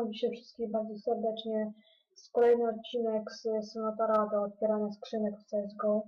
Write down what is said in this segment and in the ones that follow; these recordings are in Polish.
Witam Cię wszystkich bardzo serdecznie. Z kolejny odcinek z Sonatora do otwierania skrzynek w CSGO.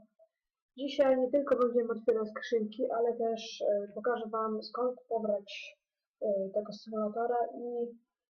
Dzisiaj nie tylko będziemy otwierać skrzynki, ale też e, pokażę Wam skąd pobrać e, tego symulatora i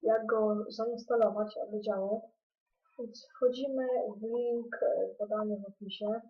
jak go zainstalować, aby działał. Więc wchodzimy w link e, podany w opisie.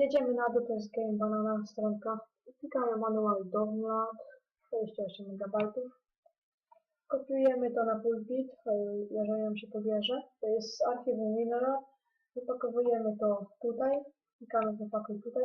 Jedziemy na jest Game Banana stronka. Klikamy manual download, 28 MB. Kopiujemy to na pulpit, e, jeżeli nam się pobierze. To jest z archiwum Mineral. Wypakowujemy to tutaj. Klikamy wypakuj tutaj.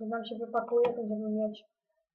Jak nam się wypakuje, będziemy mieć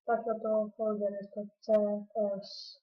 taki oto folder. Jest to CS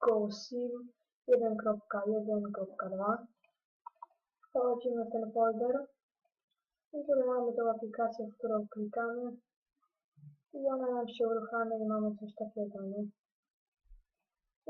Go Sim 1.1.2. Wchodzimy w ten folder. I tutaj mamy tą aplikację, w którą klikamy. I ona nam się uruchamia i mamy coś takiego, nie?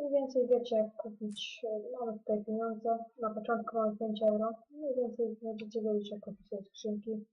Mniej więcej wiecie jak kupić, e, mamy tutaj pieniądze, na początku mamy 5 euro, mniej więcej będziecie wiedzieć jak kupić te skrzynki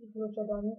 i klucze do nich.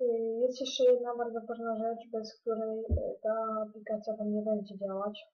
Y, Jest jeszcze jedna bardzo ważna rzecz, bez której e, ta aplikacja Wam nie będzie działać.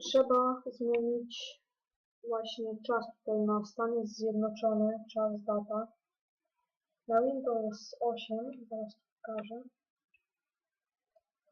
Trzeba zmienić właśnie czas tutaj na Stany Zjednoczone, czas, data. Na Windows 8, zaraz pokażę.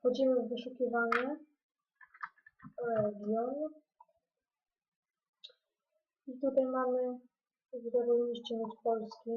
Wchodzimy w wyszukiwanie, region i tutaj mamy, powinniście mieć polski,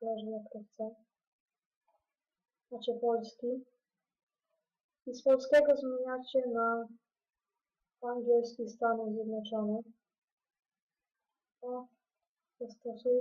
zależy jak to chce. Macie polski i z polskiego zmieniacie na angielski Stany Zjednoczone. O, zastosuj.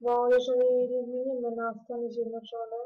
Bo jeżeli zmienimy na Stany Zjednoczone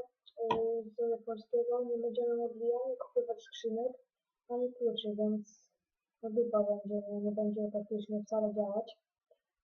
z polskiego, nie będziemy mogli ani kupować skrzynek, ani kluczy, więc to dupa będzie, nie będzie praktycznie wcale działać.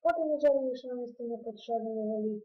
Potem, jeżeli już nam jest to niepotrzebne, jeżeli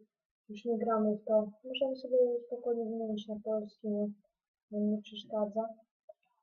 już nie gramy w to, możemy sobie spokojnie zmienić na polski, nie, nie przeszkadza.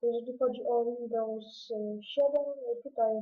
Jeżeli chodzi o Windows y, 7, y, tutaj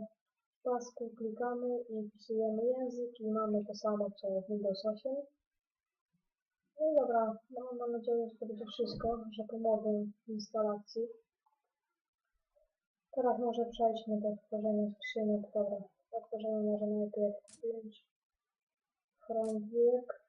w pasku klikamy i wpisujemy język i mamy to samo co Windows 8. No dobra, no, mam nadzieję, że to będzie wszystko, że pomogę w instalacji. Teraz może przejdźmy do tworzenia skrzynek. Dobra, otworzymy może najpierw 5 chromwiek.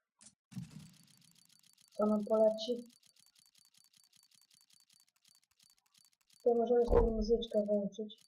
Co nam poleci? To możemy sobie muzyczkę włączyć.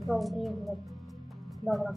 Boże, to dziwne. Dobra.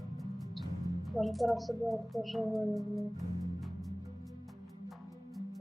Może teraz sobie otworzymy...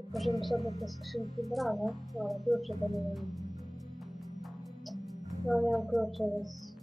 Otworzymy sobie te skrzynki brawo. No, klucze wiem. No, nie mam kluczy, więc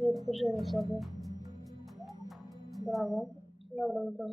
nie otworzymy sobie. Brawo. Dobra, no to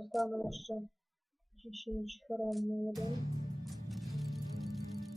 jeszcze 10 chorobny jeden.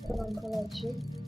To nam.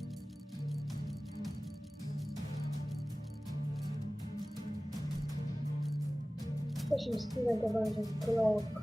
Skinem to będzie klok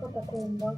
katakumba.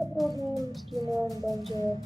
A drugim skinem będzie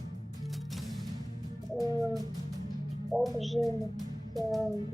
yy, olbrzym ten,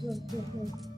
对，对，对。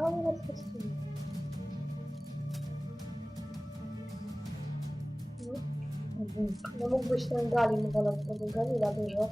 Leckie skiny. No. No mógłbyś ten Gali wolać tego Galila dużo.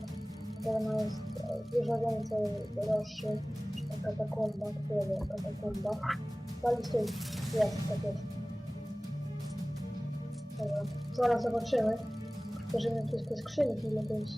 To ona jest e, dużo więcej droższy niż ta katakomba, która jest katakomba. Gali stój. Jest, tak jest. Dobra, zaraz zobaczymy. Bierzemy wszystkie skrzynki, ile to jest.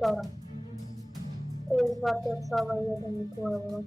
Dobra. To jest warte całe 1,5 euro.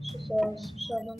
Czy sobie sprzedam.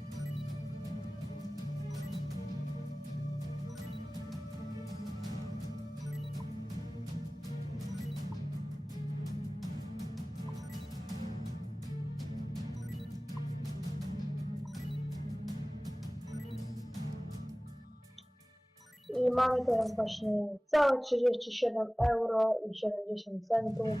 I mamy teraz właśnie całe 37 euro i 70 centów. Eee,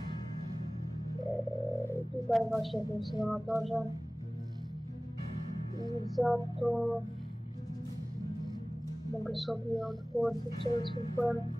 Tutaj właśnie w tym symulatorze. I za to mogę sobie przez powiem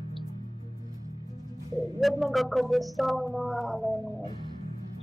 jednego cobblestone, ale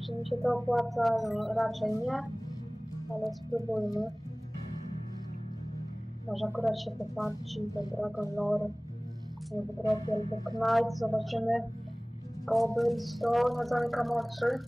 czy mi się to opłaca? No, raczej nie, ale spróbujmy. Może akurat się popatrzy, to Dragon Lore w dropie albo Knight, zobaczymy. Cobblestone, zamykam oczy.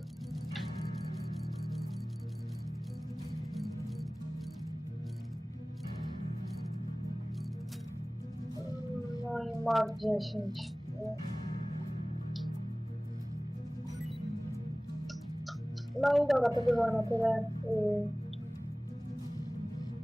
No i Mark 10. No i dobra, to było na tyle.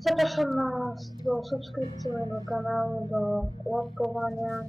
Zapraszam nas do subskrypcji mojego kanału, do łapkowania.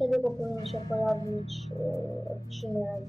Niedługo powinien się pojawić yy, odcinek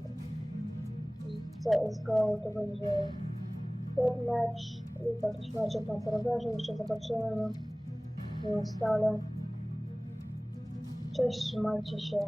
z CSGO, to będzie deathmatch i jakiś meczek na serwerze, jeszcze zobaczymy. Nie stale. Cześć, trzymajcie się.